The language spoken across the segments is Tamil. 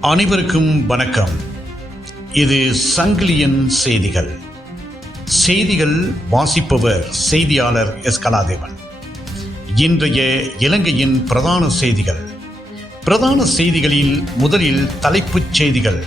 அனைவருக்கும் வணக்கம். இது சங்கிலியன் செய்திகள். செய்திகள் வாசிப்பவர் செய்தியாளர் எஸ். கலாதேவன். இன்றைய இலங்கையின் பிரதான செய்திகள். பிரதான செய்திகளில் முதலில் தலைப்புச் செய்திகள்.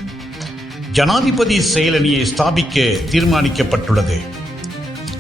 ஜனாதிபதி செயலணியை ஸ்தாபிக்க தீர்மானிக்கப்பட்டுள்ளது.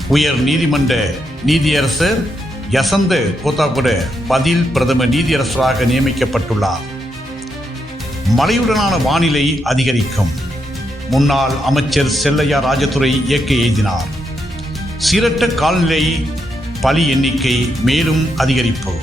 உயர் நீதிமன்ற நீதியரசர் யசந்த கோத்தாகுட பதில் பிரதம நீதியரசராக நியமிக்கப்பட்டுள்ளார். மழையுடனான வானிலை அதிகரிக்கும். முன்னாள் அமைச்சர் செல்லையா ராஜதுரை இயக்க எழுதினார் சீரற்ற கால்நிலை பலி எண்ணிக்கை மேலும் அதிகரிப்பு.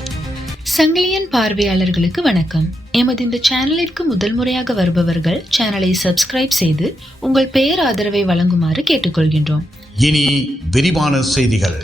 சங்கிலியன் பார்வையாளர்களுக்கு வணக்கம். எமது இந்த சேனலிற்கு முதல் முறையாக வருபவர்கள் சேனலை சப்ஸ்கிரைப் செய்து உங்கள் பெயர் ஆதரவை வழங்குமாறு கேட்டுக்கொள்கின்றோம். இனி விரிவான செய்திகள்.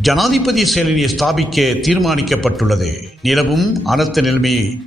ஜனாதிபதி செயலணியை ஸ்தாபிக்க தீர்மானிக்கப்பட்டுள்ளது. நிலவும் அனர்த்த நிலைமையை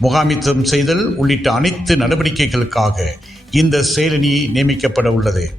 முகாமித்துவம் செய்தல் உள்ளிட்ட அனைத்து நடவடிக்கைகளுக்காக இந்த செயலணி நியமிக்கப்பட உள்ளது.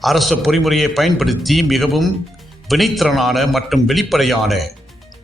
அரசு பொறிமுறையை பயன்படுத்தி மிகவும் வினைத்திறனான மற்றும் வெளிப்படையான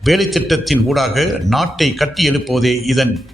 வேலைத்திட்டத்தின் ஊடாக நாட்டை கட்டி எழுப்புவதே இதன்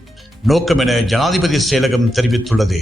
நோக்கமென ஜனாதிபதி செயலகம் தெரிவித்துள்ளது.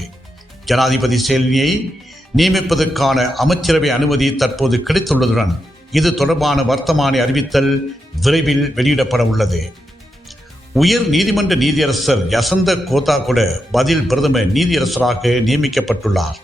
ஜனாதிபதி செயலணியை நியமிப்பதற்கான அமைச்சரவை அனுமதி தற்போது கிடைத்துள்ளதுடன் இது தொடர்பான வர்த்தமானி அறிவித்தல் விரைவில் வெளியிடப்பட உள்ளது. உயர் நீதிமன்ற நீதியரசர் யசந்த கோதாகுட பதில் பிரதம நீதியரசராக நியமிக்கப்பட்டுள்ளார்.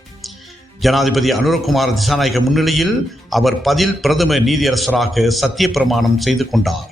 ஜனாதிபதி அனுரகுமார் திசாநாயக முன்னிலையில் அவர் பதில் பிரதம நீதியரசராக சத்திய பிரமாணம் செய்து கொண்டார்.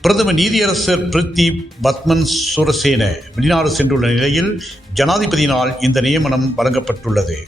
பிரதம நீதியரசர் பிரித்தி பத்மன் சூரசேன வெளிநாடு சென்றுள்ள நிலையில் ஜனாதிபதியினால் இந்த நியமனம் வழங்கப்பட்டுள்ளது.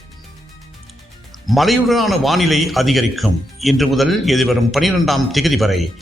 மழையுடனான வானிலை அதிகரிக்கும். இன்று முதல் எதிர்வரும் பனிரெண்டாம் திகதி வரை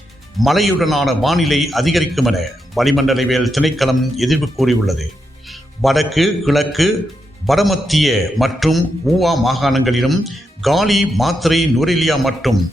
மழையுடனான வானிலை அதிகரிக்கும் என வளிமண்டலவியல் திணைக்களம் எதிர்ப்பு கூறியுள்ளது. வடக்கு கிழக்கு வடமத்திய மற்றும் ஊவா மாகாணங்களிலும் காலி மாத்திரை நுரெலியா மற்றும்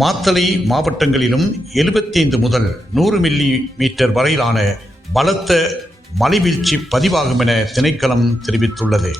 மாத்தளை மாவட்டங்களிலும் எழுபத்தைந்து முதல் நூறு மில்லி மீட்டர் வரையிலான பலத்த மலைவீழ்ச்சி பதிவாகும் என திணைக்களம் தெரிவித்துள்ளது.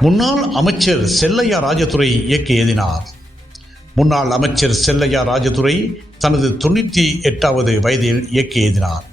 முன்னாள் அமைச்சர் செல்லையா ராஜதுரை இயக்கி எழுதினார். முன்னாள் அமைச்சர் செல்லையா ராஜதுரை தனது தொண்ணூற்றி எட்டாவது வயதில் இயக்கி எழுதினார்.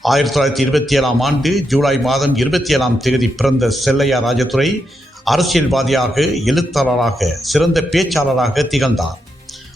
ஆயிரத்தி தொள்ளாயிரத்தி இருபத்தி ஏழாம் ஆண்டு ஜூலை மாதம் இருபத்தி ஏழாம் தேதி பிறந்த செல்லையா ராஜதுரை அரசியல்வாதியாக எழுத்தாளராக சிறந்த பேச்சாளராக திகழ்ந்தார்.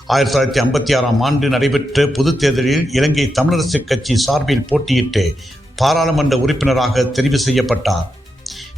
ஆயிரத்தி தொள்ளாயிரத்தி ஐம்பத்தி ஆறாம் ஆண்டு நடைபெற்ற பொதுத் தேர்தலில் இலங்கை தமிழரசு கட்சி சார்பில் போட்டியிட்டு பாராளுமன்ற உறுப்பினராக தெரிவு செய்யப்பட்டார்.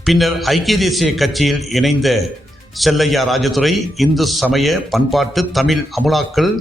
பின்னர் ஐக்கிய தேசிய கட்சியில் இணைந்த செல்லையா ராஜதுரை இந்து சமய பண்பாட்டு தமிழ் அமுலாக்கள்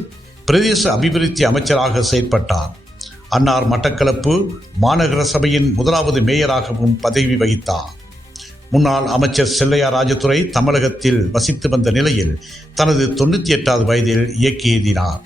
பிரதேச அபிவிருத்தி அமைச்சராக செயற்பட்டார். அன்னார் மட்டக்களப்பு மாநகர சபையின் முதலாவது மேயராகவும் பதவி வகித்தார். முன்னாள் அமைச்சர் செல்லையா ராஜதுரை தமிழகத்தில் வசித்து வந்த நிலையில் தனது தொண்ணூற்றி எட்டாவது வயதில் இயக்கி எழுதினார்.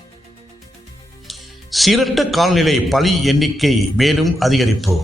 சீரட்ட கால்நிலை பலி எண்ணிக்கை மேலும் அதிகரிப்பு.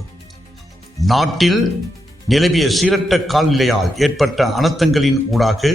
நாட்டில் நிலவிய சீரட்ட கால்நிலையால் ஏற்பட்ட அனர்த்தங்களின் ஊடாக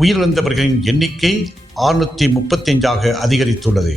உயிரிழந்தவர்களின் எண்ணிக்கை ஆறுநூற்றி முப்பத்தஞ்சாக அதிகரித்துள்ளது.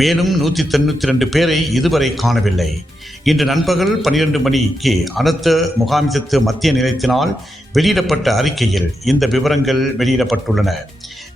மேலும் நூற்றி தொண்ணூற்றி ரெண்டு பேரை இதுவரை காணவில்லை. இன்று நண்பகல் பனிரெண்டு மணிக்கு அனர்த்த முகாமித்து மத்திய நிலையத்தினால் வெளியிடப்பட்ட அறிக்கையில் இந்த விவரங்கள் வெளியிடப்பட்டுள்ளன.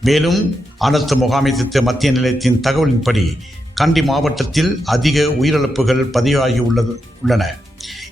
மேலும் அனர்த்த முகாமித்து மத்திய நிலையத்தின் தகவலின்படி கண்டி மாவட்டத்தில் அதிக உயிரிழப்புகள் பதிவாகி உள்ளது உள்ளன.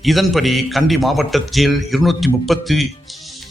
இதன்படி கண்டி மாவட்டத்தில் இருநூற்றி முப்பத்தி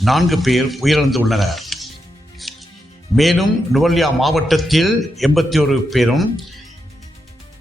நான்கு பேர் உயிரிழந்துள்ளனர். மேலும் நுவல்யா மாவட்டத்தில் எண்பத்தி ஒரு பேரும்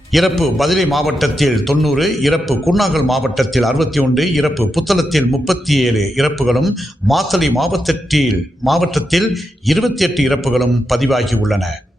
இறப்பு பதிலை மாவட்டத்தில் தொண்ணூறு இறப்பு குர்நாகல் மாவட்டத்தில் அறுபத்தி ஒன்று இறப்பு புத்தளத்தில் முப்பத்தி ஏழு இறப்புகளும் மாத்தளை மாவட்டத்தில் மாவட்டத்தில் இருபத்தி எட்டு இறப்புகளும் பதிவாகி உள்ளன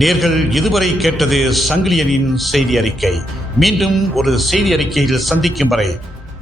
நேர்கள் இதுவரை கேட்டது சங்கிலியனின் செய்தி அறிக்கை மீண்டும் ஒரு செய்தி அறிக்கையில் சந்திக்கும் வரை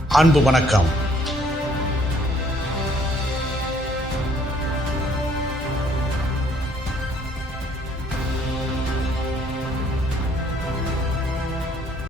அன்பு வணக்கம்.